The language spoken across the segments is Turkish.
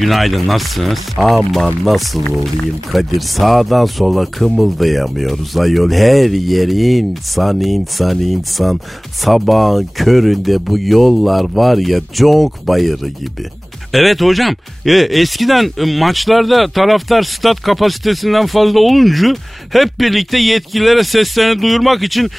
Günaydın nasılsınız? Aman nasıl olayım Kadir sağdan sola kımıldayamıyoruz ayol her yer insan insan insan sabahın köründe bu yollar var ya conk bayırı gibi. Evet hocam. E, eskiden e, maçlarda taraftar stat kapasitesinden fazla olunca hep birlikte yetkililere seslerini duyurmak için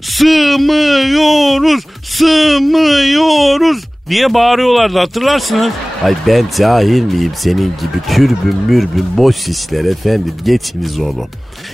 sığmıyoruz, sığmıyoruz diye bağırıyorlardı hatırlarsınız. Ay ben cahil miyim senin gibi türbün mürbün boş işler efendim geçiniz onu.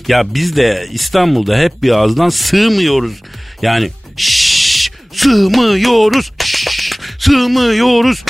Ya biz de İstanbul'da hep bir ağızdan sığmıyoruz. Yani şşş sığmıyoruz, şşş sığmıyoruz,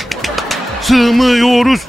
sığmıyoruz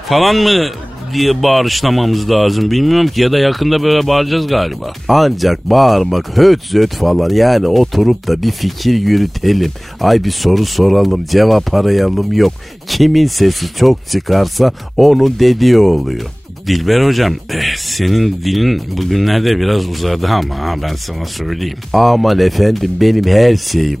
falan mı diye bağırışlamamız lazım. Bilmiyorum ki ya da yakında böyle bağıracağız galiba. Ancak bağırmak höt zöt falan yani oturup da bir fikir yürütelim. Ay bir soru soralım cevap arayalım yok. Kimin sesi çok çıkarsa onun dediği oluyor. Dilber hocam eh, senin dilin bugünlerde biraz uzadı ama ha, ben sana söyleyeyim. Aman efendim benim her şeyim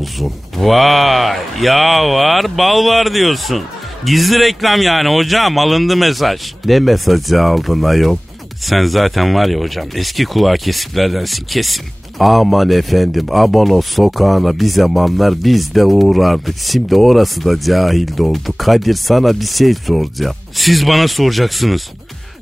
uzun. Vay ya var bal var diyorsun. Gizli reklam yani hocam alındı mesaj. Ne mesajı aldın ayol? Sen zaten var ya hocam eski kulağı kesiklerdensin kesin. Aman efendim Abonos sokağına bir zamanlar biz de uğrardık. Şimdi orası da cahil oldu. Kadir sana bir şey soracağım. Siz bana soracaksınız.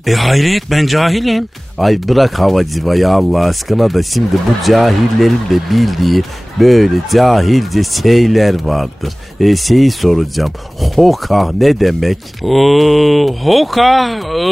E hayret ben cahilim. Ay bırak havacıvayı Allah aşkına da şimdi bu cahillerin de bildiği böyle cahilce şeyler vardır. E, şeyi soracağım. Hoka ne demek? Ee, Hoka e,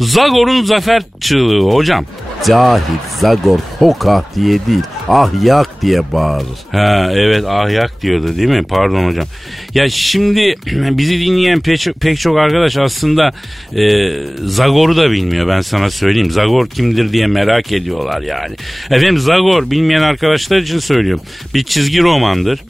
Zagor'un zafer çığlığı hocam. Cahil, zagor, hoka diye değil ahyak diye bağırır. Ha evet ahyak diyordu değil mi? Pardon hocam. Ya şimdi bizi dinleyen pek, çok- pek çok arkadaş aslında e, Zagor'u da bilmiyor ben sana söyleyeyim. Zagor kimdir diye merak ediyorlar yani. Efendim Zagor bilmeyen arkadaşlar için söylüyorum. Bir çizgi romandır.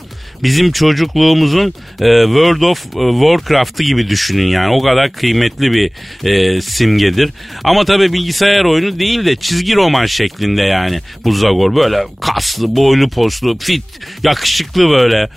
Bizim çocukluğumuzun e, World of e, Warcraft'ı gibi düşünün yani. O kadar kıymetli bir e, simgedir. Ama tabii bilgisayar oyunu değil de çizgi roman şeklinde yani. Bu Zagor böyle kaslı, boylu poslu, fit, yakışıklı böyle.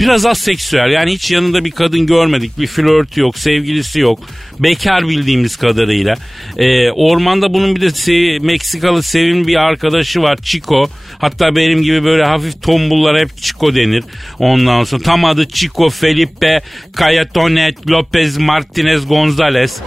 Biraz az seksüel yani hiç yanında bir kadın görmedik. Bir flörtü yok, sevgilisi yok. Bekar bildiğimiz kadarıyla. Ee, ormanda bunun bir de se- Meksikalı sevimli bir arkadaşı var Chico. Hatta benim gibi böyle hafif tombullara hep Chico denir. Ondan sonra tam adı Chico Felipe Cayetonet Lopez Martinez Gonzalez.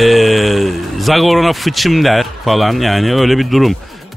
Ee, Zagorona fıçım der falan yani öyle bir durum.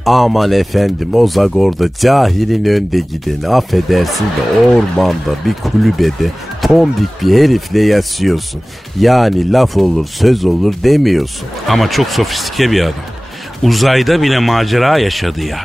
Aman efendim o Zagor'da cahilin önde gideni affedersin de ormanda bir kulübede tombik bir herifle yaşıyorsun. Yani laf olur söz olur demiyorsun. Ama çok sofistike bir adam. Uzayda bile macera yaşadı ya.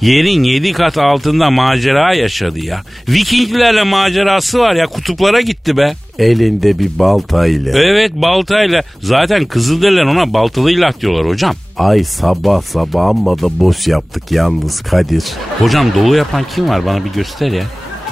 Yerin yedi kat altında macera yaşadı ya. Vikinglerle macerası var ya kutuplara gitti be. Elinde bir baltayla. Evet baltayla. Zaten Kızılderililer ona baltalı ilah diyorlar hocam. Ay sabah sabah amma da boş yaptık yalnız Kadir. Hocam dolu yapan kim var bana bir göster ya.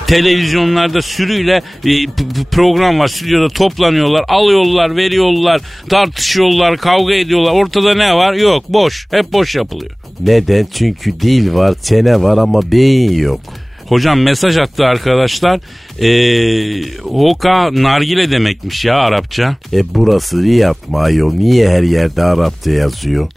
Televizyonlarda sürüyle e, program var. Stüdyoda toplanıyorlar, alıyorlar, veriyorlar, tartışıyorlar, kavga ediyorlar. Ortada ne var? Yok, boş. Hep boş yapılıyor. Neden? Çünkü dil var, çene var ama beyin yok. Hocam mesaj attı arkadaşlar. Ee, hoka nargile demekmiş ya Arapça. E burası Riyad mı ayol? Niye her yerde Arapça yazıyor?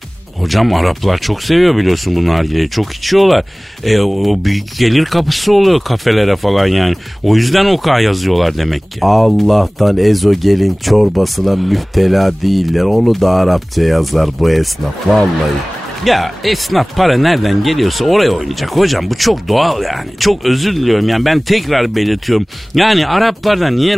Hocam Araplar çok seviyor biliyorsun bu nargileyi. Çok içiyorlar. E, o büyük gelir kapısı oluyor kafelere falan yani. O yüzden oka yazıyorlar demek ki. Allah'tan ezogelin çorbasına müptela değiller. Onu da Arapça yazar bu esnaf vallahi. Ya esnaf para nereden geliyorsa oraya oynayacak hocam. Bu çok doğal yani. Çok özür diliyorum yani ben tekrar belirtiyorum. Yani Araplardan niye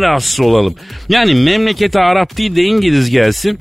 rahatsız olalım? Yani memlekete Arap değil de İngiliz gelsin.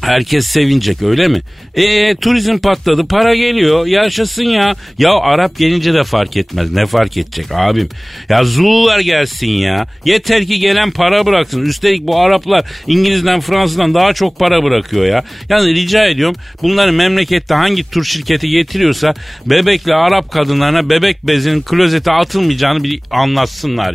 Herkes sevinecek öyle mi? E turizm patladı para geliyor yaşasın ya. Ya Arap gelince de fark etmez ne fark edecek abim. Ya Zulular gelsin ya. Yeter ki gelen para bıraksın. Üstelik bu Araplar İngiliz'den Fransız'dan daha çok para bırakıyor ya. Yani rica ediyorum bunları memlekette hangi tur şirketi getiriyorsa bebekle Arap kadınlarına bebek bezinin klozete atılmayacağını bir anlatsınlar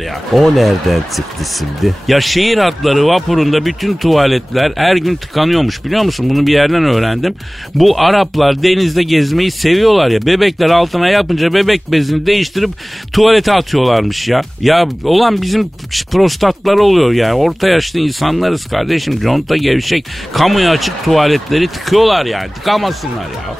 ya. O nereden çıktı şimdi? Ya şehir hatları vapurunda bütün tuvaletler her gün tıkanıyormuş biliyor musun? Bunu bir yerden öğrendim. Bu Araplar denizde gezmeyi seviyorlar ya. Bebekler altına yapınca bebek bezini değiştirip tuvalete atıyorlarmış ya. Ya olan bizim prostatlar oluyor yani. Orta yaşlı insanlarız kardeşim. Conta gevşek. Kamuya açık tuvaletleri tıkıyorlar yani. Tıkamasınlar ya.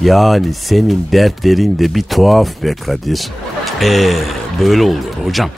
Yani senin dertlerin de bir tuhaf be Kadir. Ee, böyle oluyor hocam.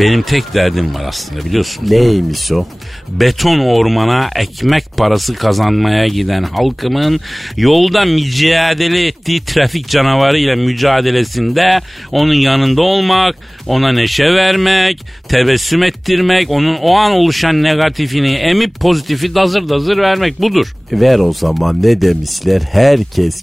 Benim tek derdim var aslında biliyorsun. Neymiş o? Beton ormana ekmek parası kazanmaya giden halkımın yolda mücadele ettiği trafik canavarı ile mücadelesinde onun yanında olmak, ona neşe vermek, tebessüm ettirmek, onun o an oluşan negatifini emip pozitifi dazır dazır vermek budur. Ver o zaman ne demişler? Herkes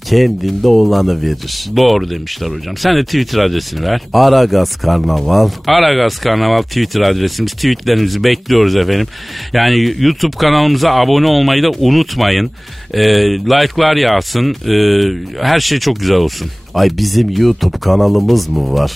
kendinde olanı verir. Doğru demişler hocam. Sen de Twitter adresini ver. Aragaz Karnaval. Aragaz Karnaval Twitter adresimiz. Tweetlerinizi bekliyoruz efendim. Yani YouTube kanalımıza abone olmayı da unutmayın. Ee, like'lar yağsın. Ee, her şey çok güzel olsun. Ay bizim YouTube kanalımız mı var?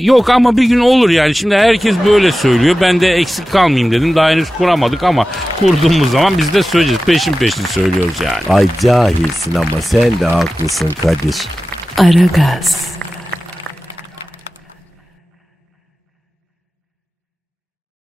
Yok ama bir gün olur yani. Şimdi herkes böyle söylüyor. Ben de eksik kalmayayım dedim. Daha henüz kuramadık ama kurduğumuz zaman biz de söyleyeceğiz. Peşin peşin söylüyoruz yani. Ay cahilsin ama sen de haklısın Kadir. Aragaz.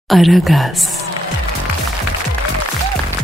Aragaz.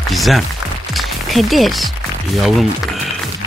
Gizem. Kadir. Yavrum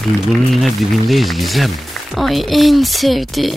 duygunun yine dibindeyiz Gizem. Ay en sevdiğim.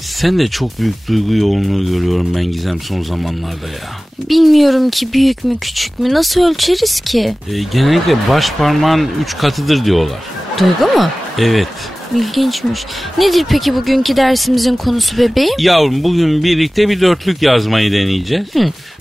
Sen de çok büyük duygu yoğunluğu görüyorum ben Gizem son zamanlarda ya. Bilmiyorum ki büyük mü küçük mü nasıl ölçeriz ki? E, genellikle baş parmağın üç katıdır diyorlar. Duygu mu? Evet. İlginçmiş. Nedir peki bugünkü dersimizin konusu bebeğim? Yavrum bugün birlikte bir dörtlük yazmayı deneyeceğiz.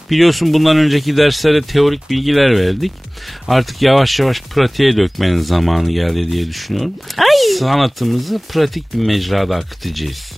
Biliyorsun bundan önceki derslere teorik bilgiler verdik. Artık yavaş yavaş pratiğe dökmenin zamanı geldi diye düşünüyorum. Ay. Sanatımızı pratik bir mecrada akıtacağız.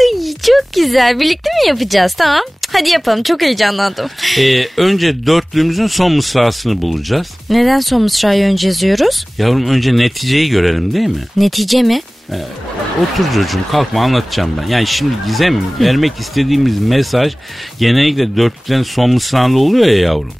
Ay, çok güzel. Birlikte mi yapacağız? Tamam. Hadi yapalım. Çok heyecanlandım. Ee, önce dörtlüğümüzün son mısrasını bulacağız. Neden son mısrayı önce yazıyoruz? Yavrum önce neticeyi görelim değil mi? Netice mi? Otur çocuğum kalkma anlatacağım ben. Yani şimdi Gizem vermek istediğimiz mesaj genellikle dörtlüklerin son mısrağında oluyor ya yavrum.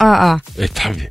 Aa. E tabi.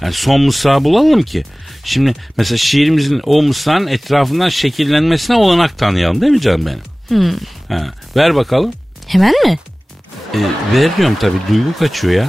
Yani son mısra bulalım ki. Şimdi mesela şiirimizin o mısranın etrafından şekillenmesine olanak tanıyalım değil mi canım benim? Ha, ver bakalım. Hemen mi? E, ver diyorum tabi duygu kaçıyor ya.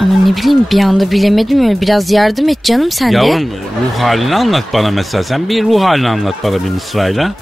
Ama ne bileyim bir anda bilemedim öyle. Biraz yardım et canım sen de. Yavrum ruh halini anlat bana mesela. Sen bir ruh halini anlat bana bir mısrayla.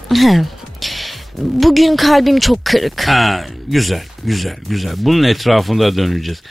Bugün kalbim çok kırık. Ha, güzel, güzel, güzel. Bunun etrafında döneceğiz.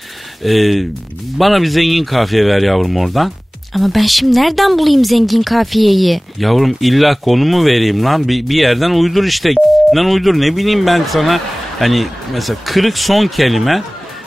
Ee, bana bir zengin kafiye ver yavrum oradan. Ama ben şimdi nereden bulayım zengin kafiyeyi? Yavrum illa konumu vereyim lan. Bir, bir yerden uydur işte. Lan uydur ne bileyim ben sana. Hani mesela kırık son kelime.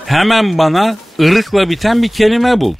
Hemen bana ırıkla biten bir kelime bul.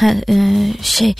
Ha, e, şey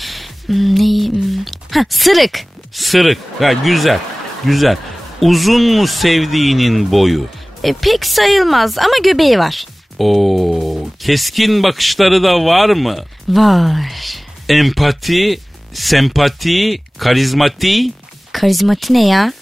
hmm, Ha, sırık. Sırık. Ha, güzel, güzel. Uzun mu sevdiğinin boyu? E, pek sayılmaz ama göbeği var. Oo, keskin bakışları da var mı? Var. Empati, sempati, karizmati, Karizmati ne ya?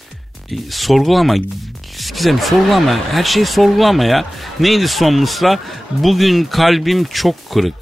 E, sorgulama. Gizem sorgulama. Her şeyi sorgulama ya. Neydi son mısra? Bugün kalbim çok kırık.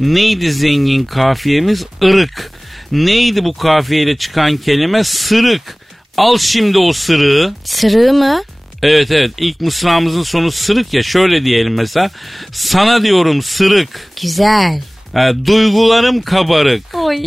Neydi zengin kafiyemiz? Irık. Neydi bu kafiyeyle çıkan kelime? Sırık. Al şimdi o sırığı. Sırığı mı? Evet evet ilk mısramızın sonu sırık ya şöyle diyelim mesela. Sana diyorum sırık. Güzel. Ha, duygularım kabarık. Oy.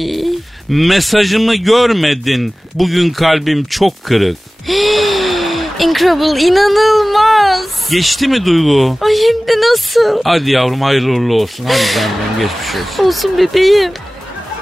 Mesajımı görmedin. Bugün kalbim çok kırık. Incredible inanılmaz. Geçti mi Duygu? Ay hem de nasıl? Hadi yavrum hayırlı uğurlu olsun. Hadi canım geçmiş olsun. Olsun bebeğim.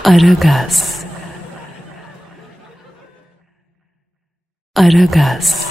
Aragaz. Aragaz.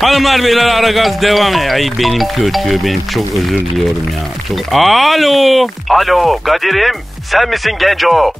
Hanımlar beyler ara gaz devam. Ay benimki ötüyor benim çok özür diliyorum ya. Çok Alo. Alo Kadir'im sen misin genco?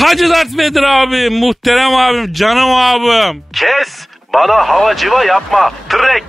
Hacı Dert Vedir abi, muhterem abim, canım abim. Kes bana hava civa yapma trek.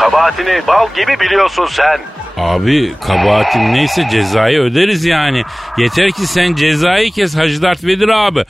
Kabahatini bal gibi biliyorsun sen. Abi kabahatim neyse cezayı öderiz yani. Yeter ki sen cezayı kes Hacı Dert Vedir abi.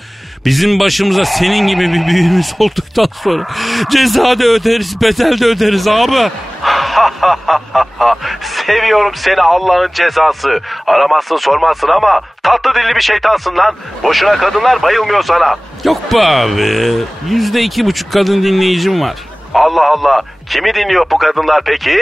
Bizim başımıza senin gibi bir büyüğümüz olduktan sonra ceza da öderiz, bedel de öderiz abi. Seviyorum seni Allah'ın cezası. Aramazsın sormazsın ama tatlı dilli bir şeytansın lan. Boşuna kadınlar bayılmıyor sana. Yok be abi. Yüzde iki buçuk kadın dinleyicim var. Allah Allah. Kimi dinliyor bu kadınlar peki?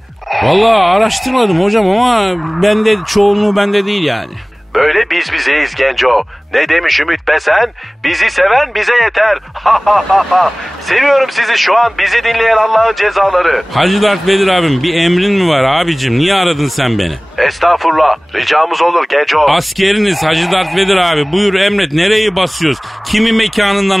Vallahi araştırmadım hocam ama bende çoğunluğu bende değil yani. Böyle biz bizeyiz genco. Ne demiş Ümit Besen? Bizi seven bize yeter. Ha ha ha ha. Seviyorum sizi şu an bizi dinleyen Allah'ın cezaları. Hacı Dert Vedir abim bir emrin mi var abicim? Niye aradın sen beni? Estağfurullah. Ricamız olur genco. Askeriniz Hacı Dert Vedir abi. Buyur emret. Nereyi basıyoruz? Kimi mekanından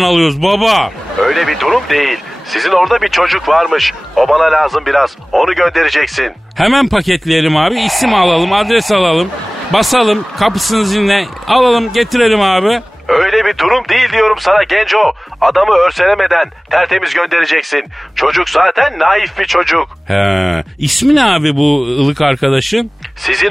alıyoruz baba? Öyle bir durum değil. Sizin orada bir çocuk varmış. O bana lazım biraz. Onu göndereceksin. Hemen paketleyelim abi. İsim alalım, adres alalım. Basalım, kapısını zilne alalım, getirelim abi. Öyle bir durum değil diyorum sana genco. Adamı örselemeden tertemiz göndereceksin. Çocuk zaten naif bir çocuk. He. İsmi ne abi bu ılık arkadaşın? Sizin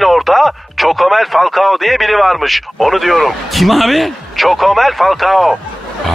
orada Çocomel Falcao diye biri varmış. Onu diyorum. Kim abi? Çocomel Falcao.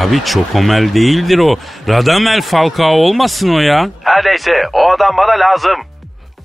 Abi Çokomel değildir o. Radamel Falcao olmasın o ya. Her neyse o adam bana lazım.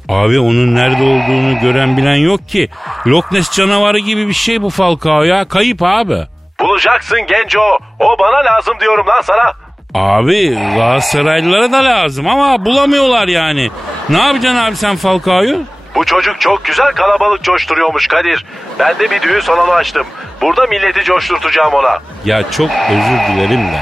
Abi onun nerede olduğunu gören bilen yok ki. Loch Ness canavarı gibi bir şey bu Falcao ya. Kayıp abi. Bulacaksın genco. O bana lazım diyorum lan sana. Abi Galatasaraylılara da lazım ama bulamıyorlar yani. Ne yapacaksın abi sen Falcao'yu? Bu çocuk çok güzel kalabalık coşturuyormuş Kadir. Ben de bir düğün salonu açtım. Burada milleti coşturtacağım ona. Ya çok özür dilerim de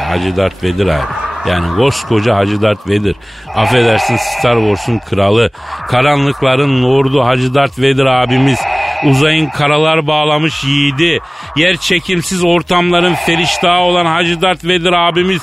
Hacı Dert Vedir abi. Yani koskoca Hacı Dert Vedir. Affedersin Star Wars'un kralı. Karanlıkların lordu Hacı Dert Vedir abimiz. Uzayın karalar bağlamış yiğidi. Yer çekimsiz ortamların feriştahı olan Hacı Dert Vedir abimiz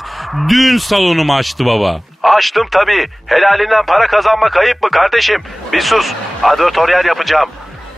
düğün salonu mu açtı baba? Açtım tabii. Helalinden para kazanmak ayıp mı kardeşim? Bir sus. Advertoryal yapacağım.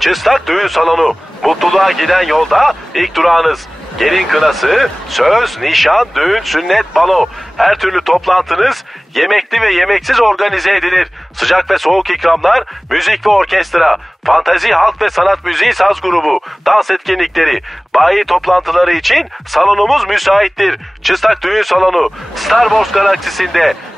Çıstak düğün salonu. Mutluluğa giden yolda ilk durağınız. Gelin kınası, söz, nişan, düğün, sünnet, balo. Her türlü toplantınız yemekli ve yemeksiz organize edilir. Sıcak ve soğuk ikramlar, müzik ve orkestra, fantazi, halk ve sanat müziği saz grubu, dans etkinlikleri, bayi toplantıları için salonumuz müsaittir. Çıstak Düğün Salonu, Star Wars galaksisinde.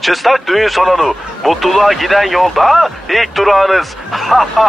Çıstak Düğün Salonu, mutluluğa giden yolda ilk durağınız.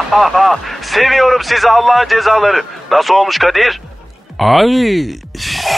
Seviyorum sizi Allah'ın cezaları. Nasıl olmuş Kadir? Abi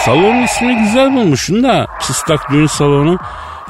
salon ismi güzel bulmuşsun da çıstak düğün salonu.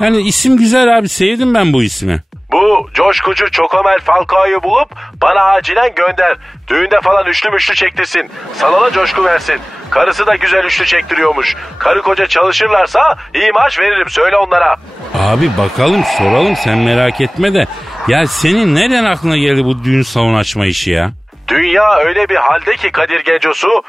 Yani isim güzel abi sevdim ben bu ismi. Bu coşkucu Çokomel Falcao'yu bulup bana acilen gönder. Düğünde falan üçlü müşlü çektirsin. Salona coşku versin. Karısı da güzel üçlü çektiriyormuş. Karı koca çalışırlarsa iyi maaş veririm söyle onlara. Abi bakalım soralım sen merak etme de. Ya senin nereden aklına geldi bu düğün salonu açma işi ya? Dünya öyle bir halde ki Kadir Gecosu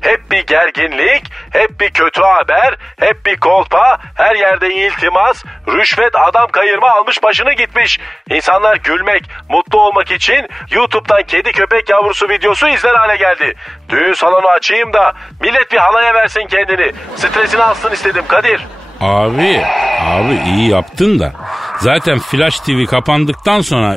hep bir gerginlik, hep bir kötü haber, hep bir kolpa, her yerde iltimas, rüşvet adam kayırma almış başını gitmiş. İnsanlar gülmek, mutlu olmak için YouTube'dan kedi köpek yavrusu videosu izler hale geldi. Düğün salonu açayım da millet bir halaya versin kendini. Stresini alsın istedim Kadir. Abi, abi iyi yaptın da. Zaten Flash TV kapandıktan sonra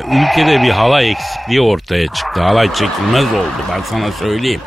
ülkede bir halay eksikliği ortaya çıktı. Halay çekilmez oldu ben sana söyleyeyim.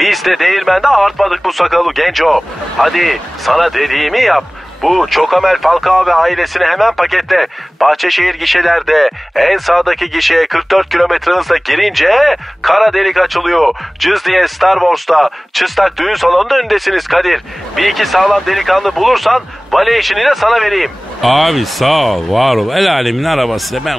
Biz de değirmende artmadık bu sakalı genco. Hadi sana dediğimi yap. Bu Çokamel Falcao ve ailesini hemen paketle. Bahçeşehir gişelerde en sağdaki gişeye 44 kilometre hızla girince kara delik açılıyor. Cız diye Star Wars'ta çıstak düğün salonunda öndesiniz Kadir. Bir iki sağlam delikanlı bulursan vale işini de sana vereyim. Abi sağ ol var ol. El alemin arabasıyla ben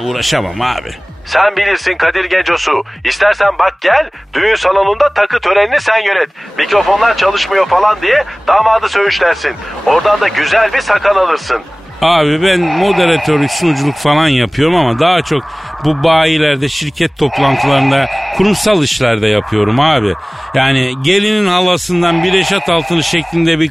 uğraşamam abi. Sen bilirsin Kadir Gecosu. İstersen bak gel düğün salonunda takı törenini sen yönet. Mikrofonlar çalışmıyor falan diye damadı söğüşlersin. Oradan da güzel bir sakal alırsın. Abi ben moderatörlük, sunuculuk falan yapıyorum ama daha çok bu bayilerde, şirket toplantılarında, kurumsal işlerde yapıyorum abi. Yani gelinin halasından bir eşat altını şeklinde bir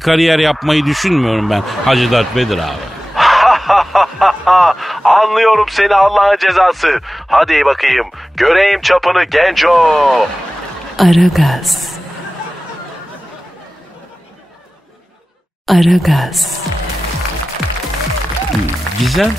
kariyer yapmayı düşünmüyorum ben Hacı Dert Bedir abi. Anlıyorum seni Allah'ın cezası. Hadi bakayım göreyim çapını genco. Aragaz. Aragaz. Güzel.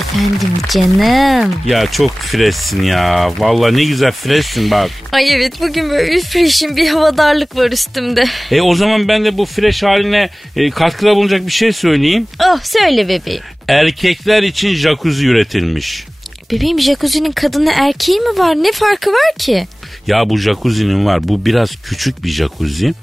Efendim canım. Ya çok freshsin ya. Vallahi ne güzel freshsin bak. Ay evet bugün böyle fresh'in bir havadarlık var üstümde. E o zaman ben de bu fresh haline e, katkıda bulunacak bir şey söyleyeyim. Oh söyle bebeğim. Erkekler için jacuzzi üretilmiş. Bebeğim jacuzzi'nin kadını erkeği mi var? Ne farkı var ki? Ya bu jacuzzi'nin var. Bu biraz küçük bir jacuzzi.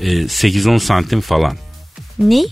E, 8-10 santim falan. Ne?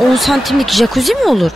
10 santimlik jacuzzi mi olur?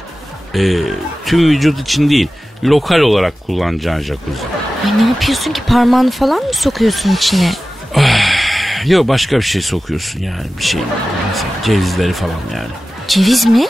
E, tüm vücut için değil. Lokal olarak kullanacağın jacuzzi. Ay ne yapıyorsun ki parmağını falan mı sokuyorsun içine? Yok başka bir şey sokuyorsun yani. Bir şey mesela cevizleri falan yani. Ceviz mi?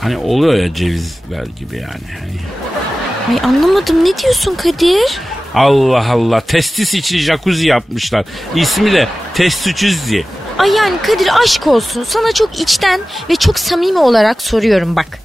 Hani oluyor ya cevizler gibi yani. Hani Ay anlamadım ne diyorsun Kadir? Allah Allah testis için jacuzzi yapmışlar. İsmi de testücüzzi. Ay yani Kadir aşk olsun sana çok içten ve çok samimi olarak soruyorum bak.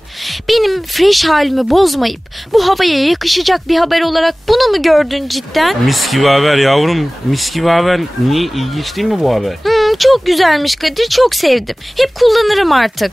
Benim fresh halimi bozmayıp bu havaya yakışacak bir haber olarak bunu mu gördün cidden? Mis gibi haber yavrum. Mis gibi haber. Niye ilginç değil mi bu haber? Hmm, çok güzelmiş Kadir çok sevdim. Hep kullanırım artık.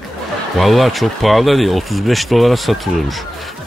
Vallahi çok pahalı değil. 35 dolara satılıyormuş.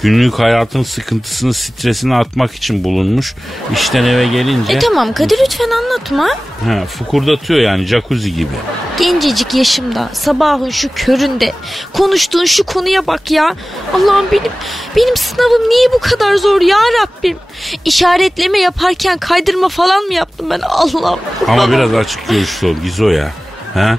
Günlük hayatın sıkıntısını, stresini atmak için bulunmuş. İşten eve gelince E tamam Kadir lütfen anlatma. ha, fukurdatıyor yani jacuzzi gibi. Gencecik yaşımda sabahın şu köründe konuştuğun şu konuya bak ya. Allah'ım benim benim sınavım niye bu kadar zor ya Rabbim? İşaretleme yaparken kaydırma falan mı yaptım ben Allah'ım? Ama biraz açık görüşlü ol Gizo ya. Ha?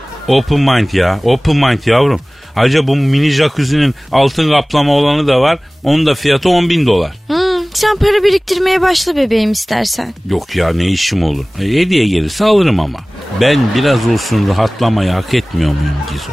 Open mind ya. Open mind yavrum. Ayrıca bu mini jacuzzi'nin altın kaplama olanı da var. Onun da fiyatı 10 bin dolar. Hmm, sen para biriktirmeye başla bebeğim istersen. Yok ya ne işim olur. E, hediye gelirse alırım ama. Ben biraz olsun rahatlamayı hak etmiyor muyum Gizo?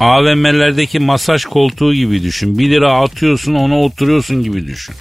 AVM'lerdeki masaj koltuğu gibi düşün. 1 lira atıyorsun ona oturuyorsun gibi düşün.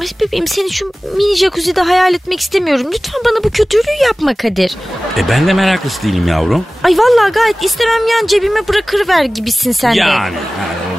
Ay bebeğim seni şu mini jacuzzi'de hayal etmek istemiyorum. Lütfen bana bu kötülüğü yapma Kadir. E ben de meraklısı değilim yavrum. Ay vallahi gayet istemem yan cebime bırakırıver gibisin sen de. Yani. yani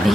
Ay,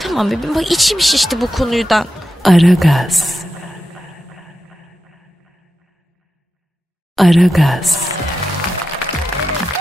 tamam bebeğim bak içim şişti bu konudan. Aragaz. Aragaz.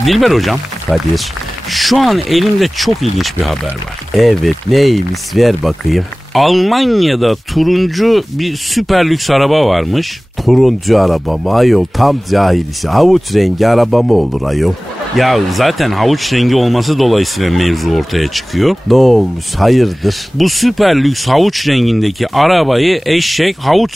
Dilber hocam Kadir. şu an elimde çok ilginç bir haber var. Evet neymiş ver bakayım. Almanya'da turuncu bir süper lüks araba varmış. Turuncu araba mı ayol tam cahil işi. Havuç rengi araba mı olur ayol? Ya zaten havuç rengi olması dolayısıyla mevzu ortaya çıkıyor. Ne olmuş hayırdır? Bu süper lüks havuç rengindeki arabayı eşek havuç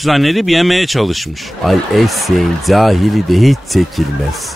zannedip yemeye çalışmış. Ay eşeğin cahili de hiç çekilmez.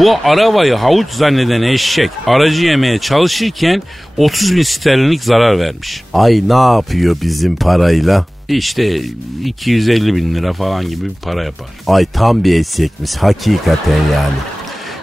Bu arabayı havuç zanneden eşek aracı yemeye çalışırken 30 bin sterlinlik zarar vermiş. Ay ne yapıyor bizim parayla? İşte 250 bin lira falan gibi bir para yapar. Ay tam bir eşekmiş hakikaten yani.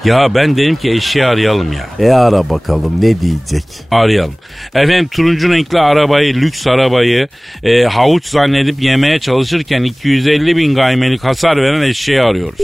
Ya ben dedim ki eşeği arayalım ya. E ara bakalım ne diyecek? Arayalım. Efendim turuncu renkli arabayı, lüks arabayı e, havuç zannedip yemeye çalışırken 250 bin gaymelik hasar veren eşeği arıyoruz.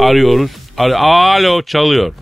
Arıyoruz. Alo çalıyor.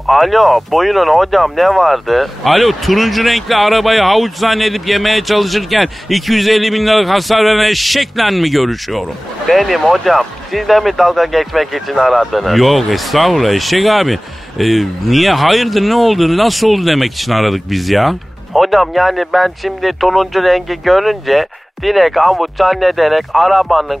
Alo buyurun hocam ne vardı? Alo turuncu renkli arabayı havuç zannedip yemeye çalışırken 250 bin liralık hasar veren eşekle mi görüşüyorum? Benim hocam. Siz de mi dalga geçmek için aradınız? Yok estağfurullah eşek abi. E, niye hayırdır ne oldu nasıl oldu demek için aradık biz ya. Hocam yani ben şimdi turuncu rengi görünce direkt avuç zannederek arabanın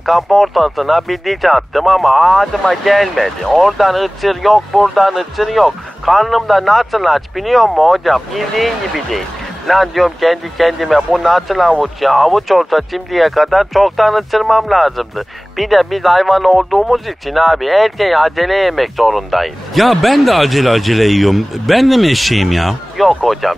kaportasına bir diş attım ama ağzıma gelmedi. Oradan ıçır yok buradan ıçır yok. Karnımda nasıl aç biliyor musun hocam? Bildiğin gibi değil. Lan diyorum kendi kendime bu nasıl avuç ya? Avuç olsa şimdiye kadar çoktan ısırmam lazımdı. Bir de biz hayvan olduğumuz için abi her şeyi acele yemek zorundayız. Ya ben de acele acele yiyorum. Ben de mi eşeğim ya? Yok hocam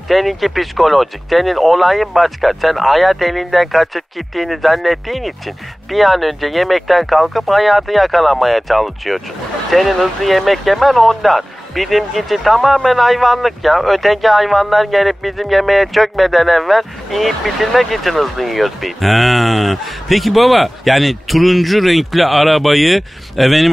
seninki psikolojik. Senin olayın başka. Sen hayat elinden kaçıp gittiğini zannettiğin için bir an önce yemekten kalkıp hayatı yakalamaya çalışıyorsun. Senin hızlı yemek yemen ondan. Bizimkisi tamamen hayvanlık ya. Öteki hayvanlar gelip bizim yemeğe çökmeden evvel yiyip bitirmek için hızlı yiyoruz biz. Ha. Peki baba yani turuncu renkli arabayı efendim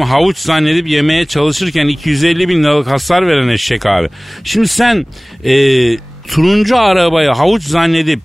havuç zannedip yemeye çalışırken 250 bin liralık hasar veren eşek abi. Şimdi sen e, turuncu arabayı havuç zannedip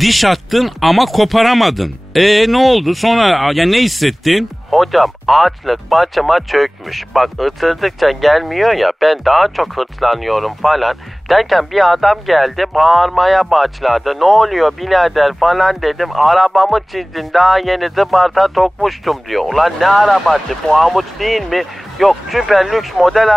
diş attın ama koparamadın. E ne oldu? Sonra ya ne hissettin? Hocam açlık başıma çökmüş. Bak ısırdıkça gelmiyor ya ben daha çok hırslanıyorum falan. Derken bir adam geldi bağırmaya başladı. Ne oluyor birader falan dedim. Arabamı çizdin daha yeni zıbarta tokmuştum diyor. Ulan ne arabası bu hamuç değil mi? Yok süper lüks model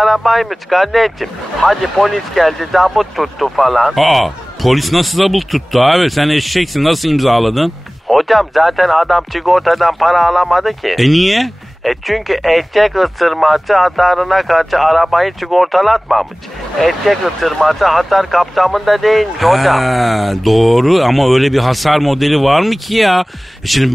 arabaymış kardeşim. Hadi polis geldi zabıt tuttu falan. Aa polis nasıl zabıt tuttu abi? Sen eşeksin nasıl imzaladın? Hocam zaten adam sigortadan para alamadı ki. E niye? E çünkü eşek ısırması hasarına karşı arabayı sigortalatmamış. Eşek ısırması hasar kapsamında değilmiş hocam. Ha, doğru ama öyle bir hasar modeli var mı ki ya? E Şimdi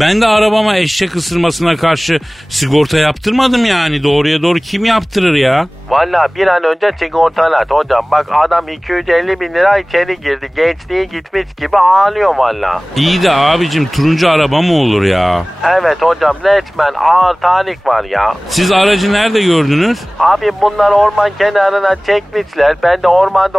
ben de arabama eşek ısırmasına karşı sigorta yaptırmadım yani. Doğruya doğru kim yaptırır ya? Valla bir an önce sigortalat hocam. Bak adam 250 bin lira içeri girdi. Gençliği gitmiş gibi ağlıyor valla. İyi de abicim turuncu araba mı olur ya? Evet hocam resmen ağır tarih var ya. Siz aracı nerede gördünüz? Abi bunlar orman kenarına çekmişler. Ben de ormanda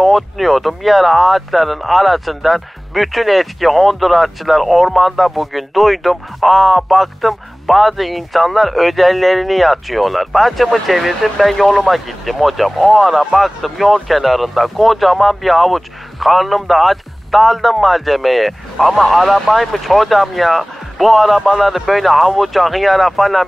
otluyordum. Bir ara ağaçların arasından bütün eski Hondurasçılar ormanda bugün duydum. Aa baktım bazı insanlar özellerini yatıyorlar. Başımı çevirdim ben yoluma gittim hocam. O ara baktım yol kenarında kocaman bir havuç. Karnım da aç daldım malzemeye. Ama arabaymış hocam ya. Bu arabaları böyle havuca, hıyara falan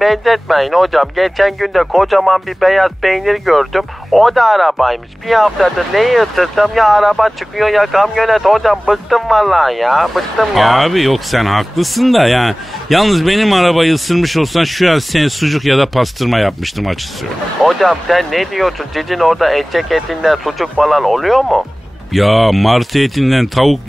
benzetmeyin hocam. Geçen gün de kocaman bir beyaz peynir gördüm. O da arabaymış. Bir haftadır neyi ısırsam ya araba çıkıyor ya kamyonet hocam. Bıktım vallahi ya. Bıktım ya. Abi yok sen haklısın da yani. Yalnız benim arabayı ısırmış olsan şu an sen sucuk ya da pastırma yapmıştım açısı. Hocam sen ne diyorsun? Sizin orada eşek etinden sucuk falan oluyor mu? Ya martı etinden tavuk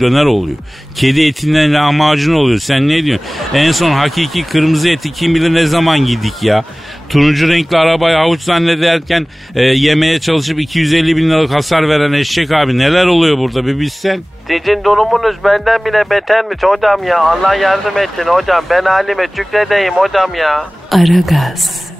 döner oluyor. Kedi etinden lahmacun oluyor. Sen ne diyorsun? En son hakiki kırmızı eti kim bilir ne zaman gidik ya. Turuncu renkli arabayı havuç zannederken e, yemeye çalışıp 250 bin liralık hasar veren eşek abi. Neler oluyor burada bir bilsen. Sizin durumunuz benden bile betermiş hocam ya. Allah yardım etsin hocam. Ben halime şükredeyim hocam ya. Aragaz.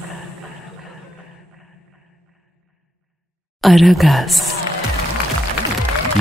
Aragaz.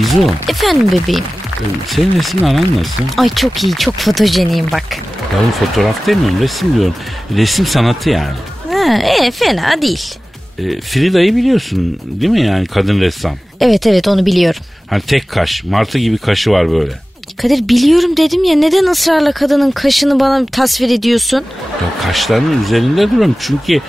İzo Efendim bebeğim. e, senin resim aran nasıl? Ay çok iyi çok fotojeniyim bak. Yavrum fotoğraf demiyorum resim diyorum. Resim sanatı yani. Ha, e, fena değil. E, Frida'yı biliyorsun değil mi yani kadın ressam? Evet evet onu biliyorum. Hani tek kaş, martı gibi kaşı var böyle. Kadir biliyorum dedim ya neden ısrarla kadının kaşını bana tasvir ediyorsun? Ya kaşlarının üzerinde duruyorum çünkü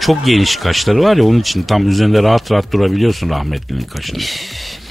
çok geniş kaşları var ya onun için tam üzerinde rahat rahat durabiliyorsun rahmetlinin kaşını.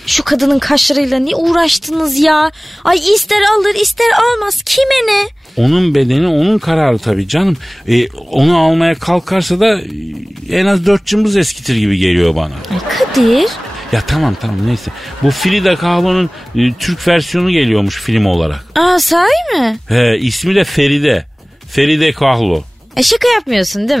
Şu kadının kaşlarıyla ne uğraştınız ya? Ay ister alır ister almaz kime ne? Onun bedeni onun kararı tabii canım. E, onu almaya kalkarsa da e, en az dört cımbız eskitir gibi geliyor bana. Ay Kadir. Ya tamam tamam neyse. Bu Frida Kahlo'nun e, Türk versiyonu geliyormuş film olarak. Aa sahi mi? He, ismi de Feride. Feride Kahlo. E şaka yapmıyorsun değil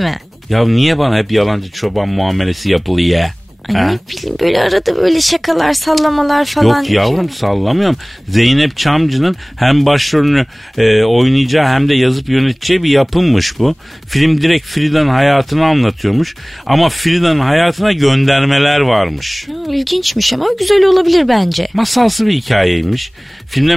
mi? Ya niye bana hep yalancı çoban muamelesi yapılıyor ya? Ay Ha? ne bileyim böyle arada böyle şakalar sallamalar falan. Yok yavrum sallamıyorum. Zeynep Çamcı'nın hem başrolünü e, oynayacağı hem de yazıp yöneteceği bir yapımmış bu. Film direkt Frida'nın hayatını anlatıyormuş. Ama Frida'nın hayatına göndermeler varmış. Hı, İlginçmiş ama güzel olabilir bence. Masalsı bir hikayeymiş. Filmde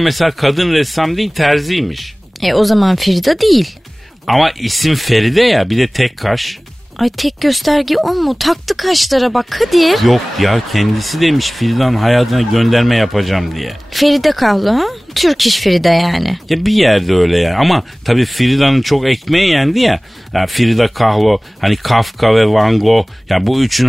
mesela kadın ressam değil terziymiş. E o zaman Frida değil. Ama isim Feride ya bir de tek kaş. Ay tek gösterge o mu? Taktı kaşlara bak Kadir. Yok ya kendisi demiş Frida'nın hayatına gönderme yapacağım diye. Feride Kahlo ha? Türk iş Frida yani. Ya bir yerde öyle yani ama tabii Frida'nın çok ekmeği yendi ya. Yani Frida Kahlo, hani Kafka ve Van Gogh. Ya bu üçün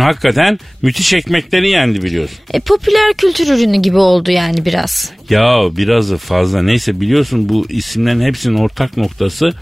hakikaten müthiş ekmekleri yendi biliyorsun. E, popüler kültür ürünü gibi oldu yani biraz. Ya biraz da fazla neyse biliyorsun bu isimlerin hepsinin ortak noktası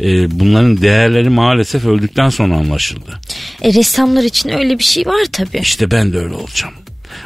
e, bunların değerleri maalesef öldükten sonra anlaşıldı. E, ressamlar için öyle bir şey var tabii. İşte ben de öyle olacağım.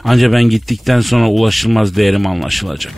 Anca ben gittikten sonra ulaşılmaz değerim anlaşılacak.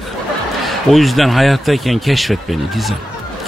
O yüzden hayattayken keşfet beni Gizem.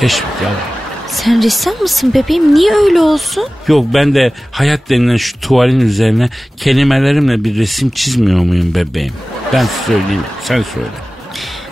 Keşfet yavrum. Sen ressam mısın bebeğim? Niye öyle olsun? Yok ben de hayat denilen şu tuvalin üzerine kelimelerimle bir resim çizmiyor muyum bebeğim? Ben söyleyeyim sen söyle.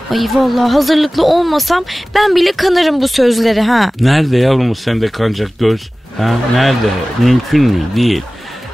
Ay vallahi hazırlıklı olmasam ben bile kanarım bu sözleri ha. Nerede yavrum o sende kancak göz? Ha? Nerede? Mümkün mü? Değil.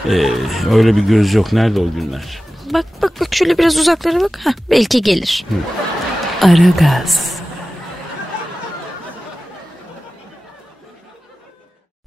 Ee, öyle bir göz yok. Nerede o günler? Bak bak bak şöyle biraz uzaklara bak. Hah, belki gelir. Aragaz.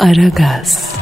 Aragaz.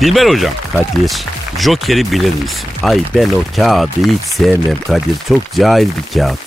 Dilber hocam, Kadir. Joker'i bilir misin? Ay ben o kağıdı hiç sevmem Kadir. Çok cahil bir kağıt.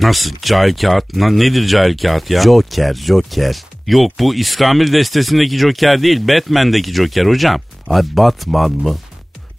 Nasıl? Cahil kağıt? Na, nedir cahil kağıt ya? Joker, Joker. Yok bu İskambil destesindeki Joker değil, Batman'deki Joker hocam. Ay Batman mı?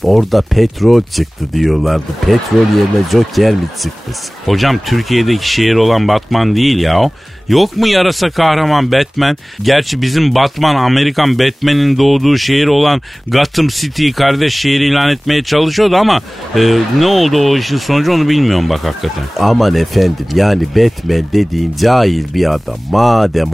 Orada petrol çıktı diyorlardı. Petrol yerine Joker mi çıkmış? Hocam Türkiye'deki şehir olan Batman değil ya o. Yok mu yarasa kahraman Batman? Gerçi bizim Batman Amerikan Batman'in doğduğu şehir olan Gotham City'yi kardeş şehir ilan etmeye çalışıyordu ama e, ne oldu o işin sonucu onu bilmiyorum bak hakikaten. Aman efendim yani Batman dediğin cahil bir adam. Madem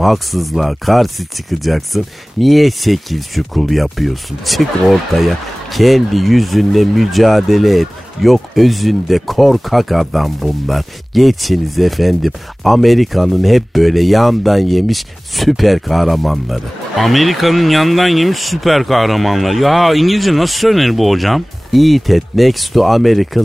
haksızlığa karşı çıkacaksın niye şekil şukul yapıyorsun? Çık ortaya kendi yüzünle mücadele et. Yok özünde korkak adam bunlar. Geçiniz efendim. Amerika'nın hep böyle yandan yemiş süper kahramanları. Amerika'nın yandan yemiş süper kahramanlar. Ya İngilizce nasıl söylenir bu hocam? Eat it next to American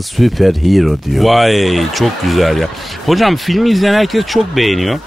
superhero diyor. Vay çok güzel ya. Hocam filmi izleyen herkes çok beğeniyor.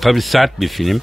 Tabi sert bir film.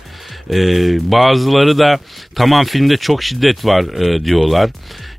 Ee, bazıları da tamam filmde çok şiddet var e, diyorlar.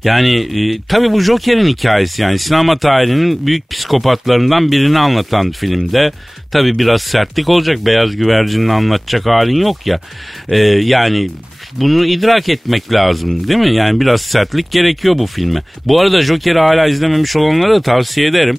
Yani e, tabi bu Joker'in hikayesi yani sinema tarihinin büyük psikopatlarından birini anlatan filmde. Tabi biraz sertlik olacak beyaz güvercinin anlatacak halin yok ya. Ee, yani bunu idrak etmek lazım değil mi? Yani biraz sertlik gerekiyor bu filme. Bu arada Joker'i hala izlememiş olanlara da tavsiye ederim.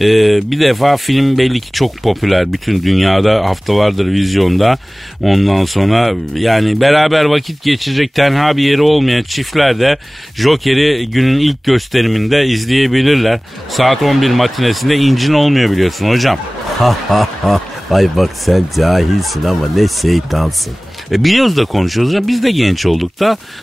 Ee, bir defa film belli ki çok popüler. Bütün dünyada haftalardır vizyonda. Ondan sonra yani beraber vakit geçirecek tenha bir yeri olmayan çiftler de Joker'i günün ilk gösteriminde izleyebilirler. Saat 11 matinesinde incin olmuyor biliyorsun hocam. Ay bak sen cahilsin ama ne şeytansın. E biliyoruz da konuşuyoruz. Biz de genç olduk da.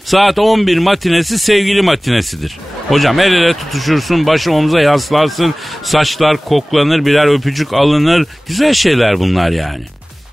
Saat 11 matinesi sevgili matinesidir. Hocam el ele tutuşursun, başı omuza yaslarsın, saçlar koklanır, birer öpücük alınır. Güzel şeyler bunlar yani.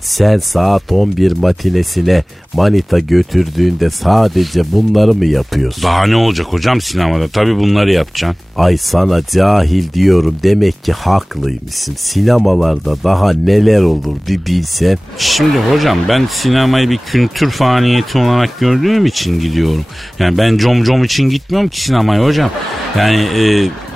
Sen saat 11 matinesine manita götürdüğünde sadece bunları mı yapıyorsun? Daha ne olacak hocam sinemada? Tabii bunları yapacaksın. Ay sana cahil diyorum demek ki haklıymışsın. Sinemalarda daha neler olur bir bilsen. Şimdi hocam ben sinemayı bir kültür faaliyeti olarak gördüğüm için gidiyorum. Yani ben com com için gitmiyorum ki sinemaya hocam. Yani e,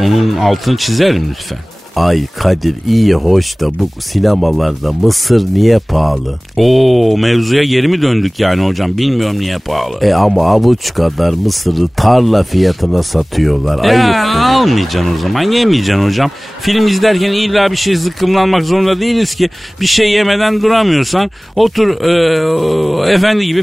onun altını çizerim lütfen. Ay Kadir iyi hoş da bu sinemalarda mısır niye pahalı? Oo mevzuya geri mi döndük yani hocam? Bilmiyorum niye pahalı. E ama avuç kadar mısırı tarla fiyatına satıyorlar. Ya Ayıp. almayacaksın o zaman yemeyeceksin hocam. Film izlerken illa bir şey zıkkımlanmak zorunda değiliz ki. Bir şey yemeden duramıyorsan otur e, efendi gibi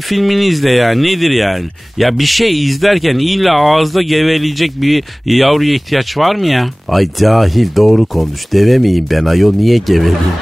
filmini izle yani nedir yani. Ya bir şey izlerken illa ağızda geveleyecek bir yavruya ihtiyaç var mı ya? Ay cahil doğru konuş. Deve miyim ben ayol niye geveleyim?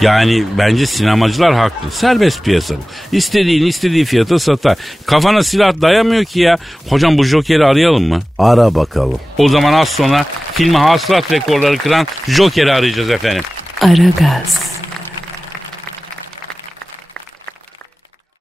Yani bence sinemacılar haklı. Serbest piyasa bu. İstediğini istediği fiyata satar. Kafana silah dayamıyor ki ya. Hocam bu Joker'i arayalım mı? Ara bakalım. O zaman az sonra filmi hasılat rekorları kıran Joker'i arayacağız efendim. Aragaz.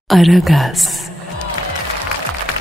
Aragaz.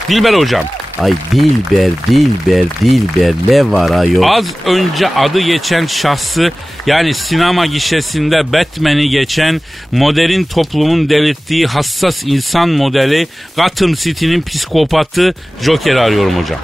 Dilber hocam Ay Dilber, Dilber, Dilber ne var ayol? az önce adı geçen şahsı yani sinema gişesinde Batman'i geçen modern toplumun delirttiği hassas insan modeli Gotham City'nin psikopatı Joker'i arıyorum hocam.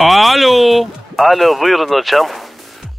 Alo. Alo buyurun hocam.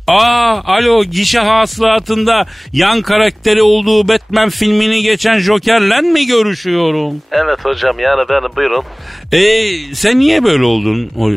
Aa alo gişe hasılatında yan karakteri olduğu Batman filmini geçen Joker'le mi görüşüyorum? Evet hocam yani benim buyurun. E sen niye böyle oldun o, e,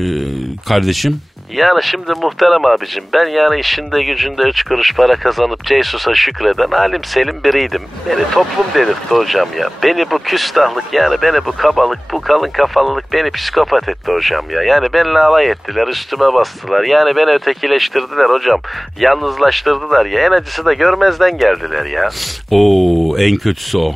kardeşim? Yani şimdi muhterem abicim ben yani işinde gücünde üç kuruş para kazanıp Cesus'a şükreden alim selim biriydim. Beni toplum delirtti hocam ya. Beni bu küstahlık yani beni bu kabalık bu kalın kafalılık beni psikopat etti hocam ya. Yani benimle alay ettiler üstüme bastılar. Yani beni ötekileştirdiler hocam. Yalnızlaştırdılar ya. En acısı da görmezden geldiler ya. Oo en kötüsü o.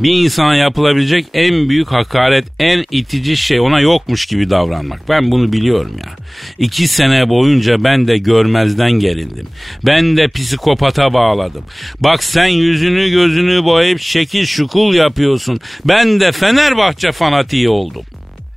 Bir insana yapılabilecek en büyük hakaret, en itici şey ona yokmuş gibi davranmak. Ben bunu biliyorum ya. İki sene boyunca ben de görmezden gelindim. Ben de psikopata bağladım. Bak sen yüzünü gözünü boyayıp şekil şukul yapıyorsun. Ben de Fenerbahçe fanatiği oldum.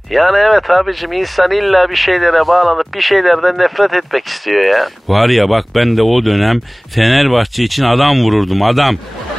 Yani evet abicim insan illa bir şeylere bağlanıp bir şeylerden nefret etmek istiyor ya. Var ya bak ben de o dönem Fenerbahçe için adam vururdum adam.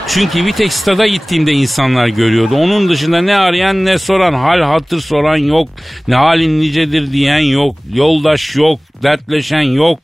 Çünkü bir tek stada gittiğimde insanlar görüyordu. Onun dışında ne arayan ne soran hal hatır soran yok. Ne halin nicedir diyen yok. Yoldaş yok. Dertleşen yok.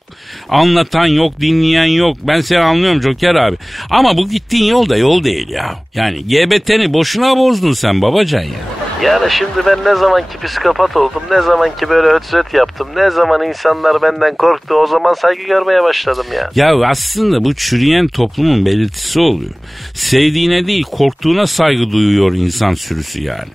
Anlatan yok. Dinleyen yok. Ben seni anlıyorum Joker abi. Ama bu gittiğin yol da yol değil ya. Yani GBT'ni boşuna bozdun sen babacan ya. Yani şimdi ben ne zamanki psikopat oldum, ne zamanki böyle ötüzet yaptım, ne zaman insanlar benden korktu o zaman saygı görmeye başladım ya. Ya aslında bu çürüyen toplumun belirtisi oluyor. Sevdiğine değil korktuğuna saygı duyuyor insan sürüsü yani.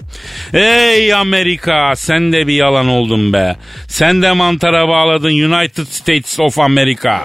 Ey Amerika sen de bir yalan oldun be. Sen de mantara bağladın United States of America.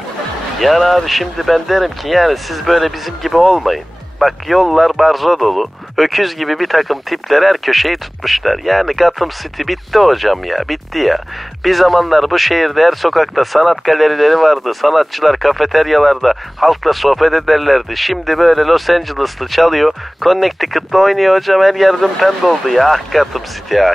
Yani abi şimdi ben derim ki yani siz böyle bizim gibi olmayın. Bak yollar barzo dolu. Öküz gibi bir takım tipler her köşeyi tutmuşlar. Yani Gotham City bitti hocam ya bitti ya. Bir zamanlar bu şehirde her sokakta sanat galerileri vardı. Sanatçılar kafeteryalarda halkla sohbet ederlerdi. Şimdi böyle Los Angeles'lı çalıyor. Connecticut'ta oynuyor hocam her yer dümpen doldu ya. Ah Gotham City ah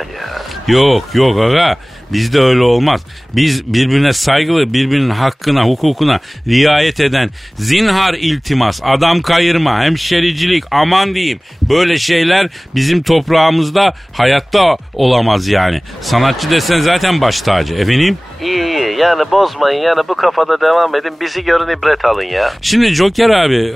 ya. Yok yok aga bizde öyle olmaz. Biz birbirine saygılı birbirinin hakkına hukukuna riayet eden zinhar iltimas adam kayırma hemşericilik aman diyeyim böyle şeyler bizim toprağımızda hayatta olamaz yani. Sanatçı desen zaten baş tacı efendim. İyi iyi yani bozmayın yani bu kafada devam edin bizi görün ibret alın ya. Şimdi Joker abi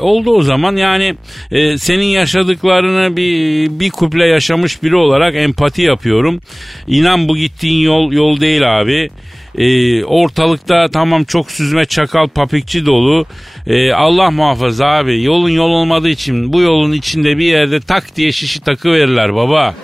oldu o zaman yani e, senin yaşadıklarını bir, bir kuple yaşamış biri olarak empati yapıyorum. İnan bu gittiğin yol yol değil abi. E, ortalıkta tamam çok süzme çakal papikçi dolu. E, Allah muhafaza abi yolun yol olmadığı için bu yolun içinde bir yerde tak diye şişi takı verirler baba.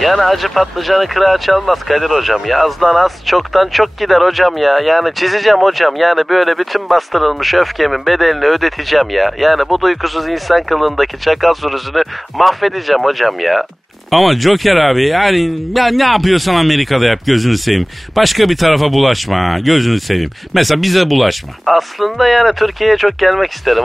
Yani acı patlıcanı kırağa çalmaz Kadir hocam ya. Azdan az çoktan çok gider hocam ya. Yani çizeceğim hocam. Yani böyle bütün bastırılmış öfkemin bedelini ödeteceğim ya. Yani bu duygusuz insan kılığındaki çakal sürüsünü mahvedeceğim hocam ya. Ama Joker abi yani ya ne yapıyorsan Amerika'da yap gözünü seveyim. Başka bir tarafa bulaşma ha, gözünü seveyim. Mesela bize bulaşma. Aslında yani Türkiye'ye çok gelmek isterim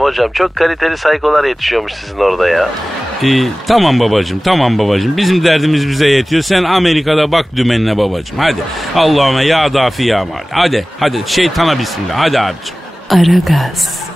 hocam. Çok kaliteli saykolar yetişiyormuş sizin orada ya. Ee, tamam babacım tamam babacım bizim derdimiz bize yetiyor. Sen Amerika'da bak dümenine babacım hadi. Allah'ıma ya dafi ya mal. Hadi hadi şeytana bismillah hadi abicim. Aragaz.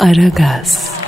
Aragaz.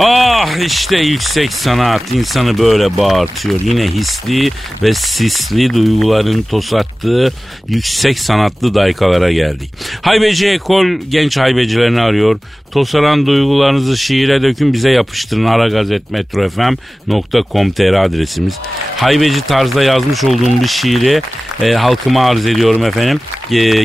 Ah işte yüksek sanat insanı böyle bağırtıyor. Yine hisli ve sisli duyguların tosattığı yüksek sanatlı daykalara geldik. Haybeci Ekol genç haybecilerini arıyor. Tosaran duygularınızı şiire dökün bize yapıştırın. aragazetmetrofm.com.tr adresimiz. Haybeci tarzda yazmış olduğum bir şiiri e, halkıma arz ediyorum efendim. E,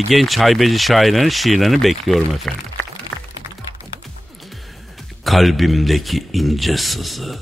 genç haybeci şairlerin şiirlerini bekliyorum efendim kalbimdeki ince sızı.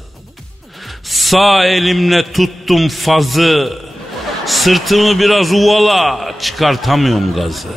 Sağ elimle tuttum fazı. Sırtımı biraz uvala çıkartamıyorum gazı.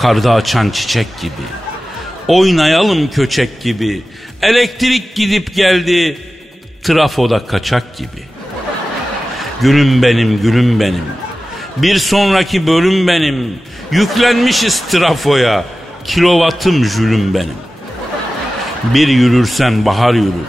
Karda açan çiçek gibi. Oynayalım köçek gibi. Elektrik gidip geldi. Trafoda kaçak gibi. Gülüm benim, gülüm benim. Bir sonraki bölüm benim. Yüklenmişiz trafoya. Kilovatım jülüm benim. Bir yürürsen bahar yürür.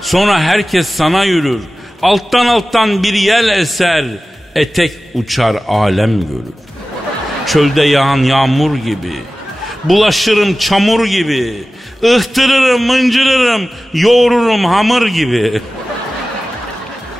Sonra herkes sana yürür. Alttan alttan bir yel eser. Etek uçar alem görür. Çölde yağan yağmur gibi. Bulaşırım çamur gibi. Ihtırırım, mıncırırım, yoğururum hamur gibi.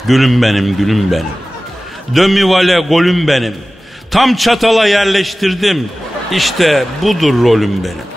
Gülüm benim, gülüm benim. Dömivale golüm benim. Tam çatala yerleştirdim. İşte budur rolüm benim.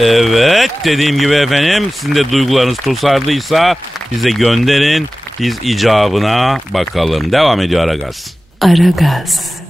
Evet dediğim gibi efendim sizin de duygularınız tosardıysa bize gönderin. Biz icabına bakalım. Devam ediyor Aragaz. Aragaz.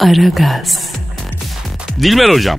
Aragaz. Dilber hocam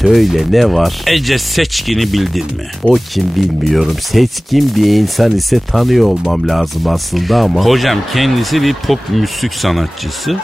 Söyle ne var? Ece Seçkin'i bildin mi? O kim bilmiyorum. Seçkin bir insan ise tanıyor olmam lazım aslında ama. Hocam kendisi bir pop müzik sanatçısı.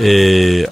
Ee,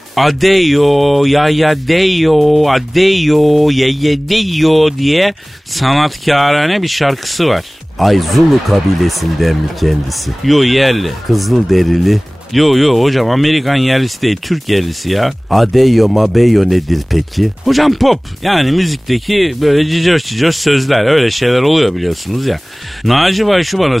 Adeyo, ya ya deyo, adeyo, ye ye deyo diye sanatkarane bir şarkısı var. Ay Zulu kabilesinden mi kendisi? Yo yerli. Kızıl derili. Yo yo hocam Amerikan yerlisi değil Türk yerlisi ya. Adeyo mabeyo nedir peki? Hocam pop yani müzikteki böyle cicoş cicoş sözler öyle şeyler oluyor biliyorsunuz ya. Naci Bay şu bana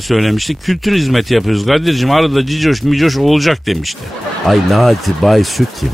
söylemişti kültür hizmeti yapıyoruz Kadir'cim arada cicoş micoş olacak demişti. Ay Naci Bay şu kim?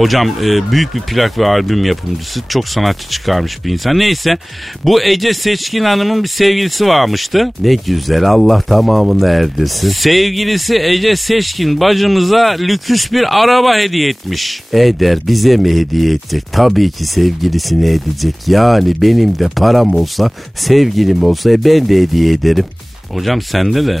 Hocam e, büyük bir plak ve albüm yapımcısı çok sanatçı çıkarmış bir insan. Neyse bu Ece Seçkin Hanım'ın bir sevgilisi varmıştı. Ne güzel Allah tamamını erdirsin. Sevgilisi Ece Seçkin bacımıza lüküs bir araba hediye etmiş. Eder bize mi hediye edecek? Tabii ki sevgilisine edecek. Yani benim de param olsa sevgilim olsa e, ben de hediye ederim. Hocam sende de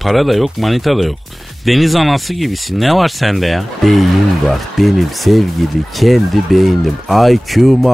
para da yok manita da yok. Deniz anası gibisin ne var sende ya? Beyin var benim sevgili kendi beynim. Açığım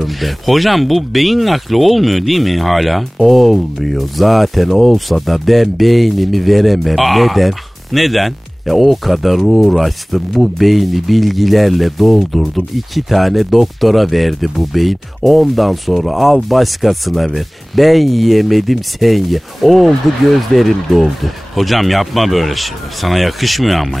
ben. Hocam bu beyin nakli olmuyor değil mi hala? Olmuyor zaten olsa da ben beynimi veremem. Aa, Neden? Neden? E, o kadar uğraştım bu beyni bilgilerle doldurdum. İki tane doktora verdi bu beyin. Ondan sonra al başkasına ver. Ben yiyemedim sen ye. Oldu gözlerim doldu. Hocam yapma böyle şeyler. Sana yakışmıyor ama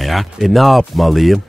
ya. E ne yapmalıyım?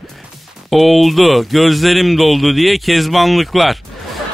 Oldu gözlerim doldu diye kezbanlıklar.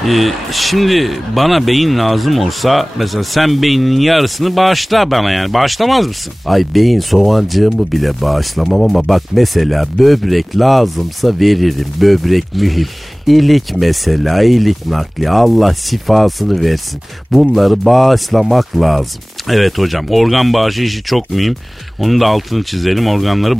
Ee, şimdi bana beyin lazım olsa mesela sen beyninin yarısını bağışla bana yani bağışlamaz mısın? Ay beyin soğancığımı bile bağışlamam ama bak mesela böbrek lazımsa veririm. Böbrek mühim. İlik mesela ilik nakli Allah şifasını versin. Bunları bağışlamak lazım. Evet hocam organ bağışı işi çok mühim. Onun da altını çizelim organları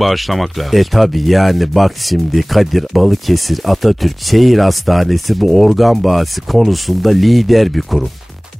bağışlamak lazım. E tabi yani bak şimdi Kadir Balıkesir Atatürk Şehir Hastanesi bu organ bağışı konusunda lider bir kurum.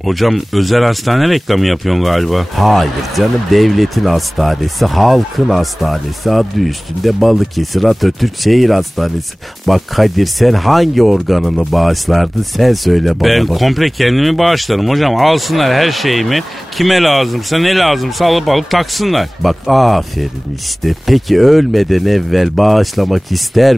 Hocam özel hastane reklamı yapıyorsun galiba. Hayır canım devletin hastanesi, halkın hastanesi adı üstünde Balıkesir Atatürk Şehir Hastanesi. Bak Kadir sen hangi organını bağışlardın sen söyle bana. Ben bak. komple kendimi bağışlarım hocam. Alsınlar her şeyimi. Kime lazımsa ne lazımsa alıp alıp taksınlar. Bak aferin işte. Peki ölmeden evvel bağışlamak ister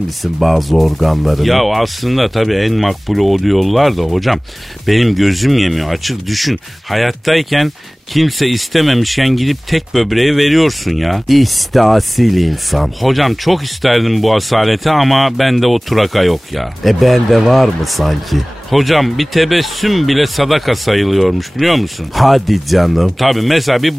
misin bazı organlarını? Ya aslında tabii en makbulü o diyorlar da hocam benim gözüm yemiyor açık düşün. Hayattayken kimse istememişken gidip tek böbreği veriyorsun ya. İşte asil insan. Hocam çok isterdim bu asaleti ama bende o turaka yok ya. E bende var mı sanki? Hocam bir tebessüm bile sadaka sayılıyormuş biliyor musun? Hadi canım. Tabii mesela bir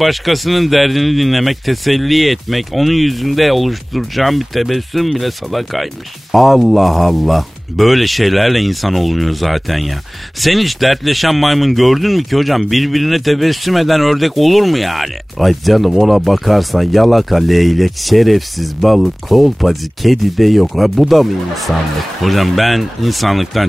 başkasının derdini dinlemek, teselli etmek, onun yüzünde oluşturacağım bir tebessüm bile sadakaymış. Allah Allah. Böyle şeylerle insan olunuyor zaten ya. Sen hiç dertleşen maymun gördün mü ki hocam? Birbirine tebessüm eden ördek olur mu yani? Ay canım ona bakarsan yalaka leylek, şerefsiz balık, kolpacı, kedi de yok. Ha, bu da mı insanlık? Hocam ben insanlıktan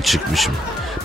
çıkmışım.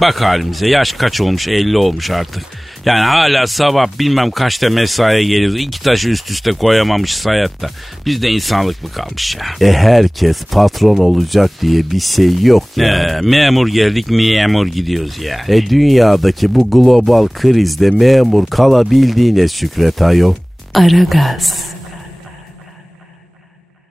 Bak halimize yaş kaç olmuş 50 olmuş artık. Yani hala sabah bilmem kaçta mesaiye geliyoruz. İki taşı üst üste koyamamışız hayatta. Bizde insanlık mı kalmış ya? E herkes patron olacak diye bir şey yok ya. Ee, memur geldik memur gidiyoruz ya. E dünyadaki bu global krizde memur kalabildiğine şükret ayol. Aragaz.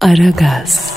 Aragaz.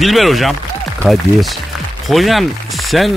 Dilber hocam. Kadir. Hocam sen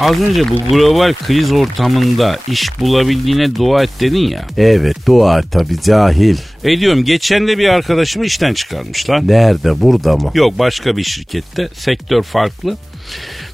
az önce bu global kriz ortamında iş bulabildiğine dua et dedin ya. Evet dua tabi cahil. Ediyorum geçen de bir arkadaşımı işten çıkarmışlar. Nerede burada mı? Yok başka bir şirkette. Sektör farklı.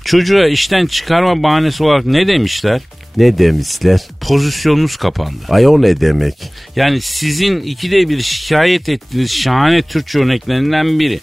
Çocuğa işten çıkarma bahanesi olarak ne demişler? Ne demişler? Pozisyonunuz kapandı. Ay o ne demek? Yani sizin ikide bir şikayet ettiğiniz şahane Türkçe örneklerinden biri.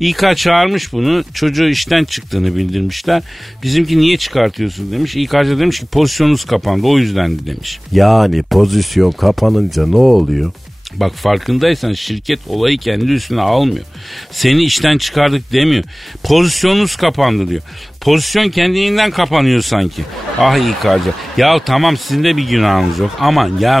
İK çağırmış bunu. Çocuğu işten çıktığını bildirmişler. Bizimki niye çıkartıyorsun demiş. İK'cı demiş ki pozisyonunuz kapandı o yüzden demiş. Yani pozisyon kapanınca ne oluyor? Bak farkındaysan şirket olayı kendi üstüne almıyor. Seni işten çıkardık demiyor. Pozisyonunuz kapandı diyor. Pozisyon kendiliğinden kapanıyor sanki. Ah İK'cı. Ya tamam sizin de bir günahınız yok ama ya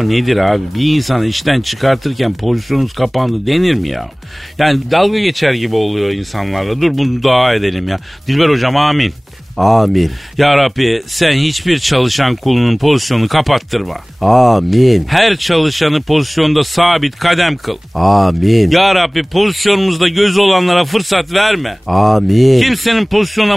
nedir abi bir insanı işten çıkartırken pozisyonunuz kapandı denir mi ya? Yani dalga geçer gibi oluyor insanlarla. Dur bunu dua edelim ya. Dilber hocam amin. Amin. Ya Rabbi sen hiçbir çalışan kulunun pozisyonunu kapattırma. Amin. Her çalışanı pozisyonda sabit kadem kıl. Amin. Ya Rabbi pozisyonumuzda göz olanlara fırsat verme. Amin. Kimsenin pozisyona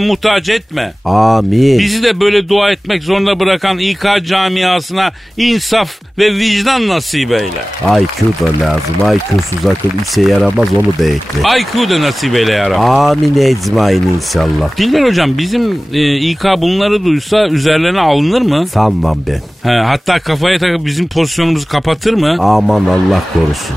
muhtaç etme. Amin. Bizi de böyle dua etmek zorunda bırakan İK camiasına insaf ve vicdan nasip eyle. IQ da lazım. IQ'suz akıl işe yaramaz onu da ekle. IQ da nasip eyle ya Rabbi. Amin ecmain inşallah. Dilber hocam bizim e, İK bunları duysa üzerlerine alınır mı? Sanmam ben. He, hatta kafaya takıp bizim pozisyonumuzu kapatır mı? Aman Allah korusun.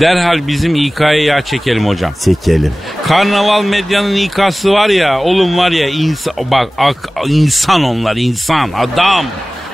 Derhal bizim İK'ya yağ çekelim hocam. Çekelim. Karnaval medyanın İK'sı var ya oğlum var ya insan bak ak, insan onlar insan adam.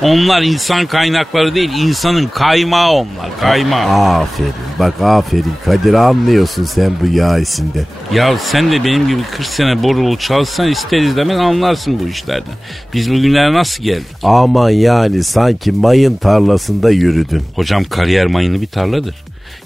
Onlar insan kaynakları değil insanın kaymağı onlar kaymağı. Aferin. Bak aferin. Kadir anlıyorsun sen bu yağ işinde. Ya sen de benim gibi 40 sene boru çalsan ister izlemez anlarsın bu işlerden. Biz bugünlere nasıl geldik? Aman yani sanki mayın tarlasında yürüdün. Hocam kariyer mayını bir tarladır.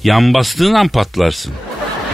Yan bastığın an patlarsın.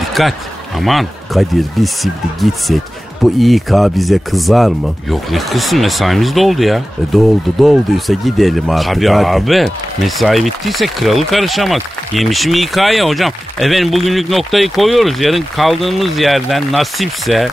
Dikkat aman. Kadir biz şimdi gitsek bu İK bize kızar mı? Yok ne kızsın mesaimiz doldu ya. E doldu dolduysa gidelim artık. Tabii hadi. abi mesai bittiyse kralı karışamaz. Yemişim hikaye hocam. Efendim bugünlük noktayı koyuyoruz. Yarın kaldığımız yerden nasipse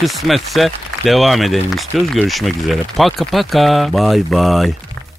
kısmetse devam edelim istiyoruz. Görüşmek üzere. Paka paka. Bye bye.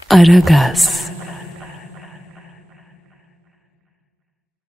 Aragaz.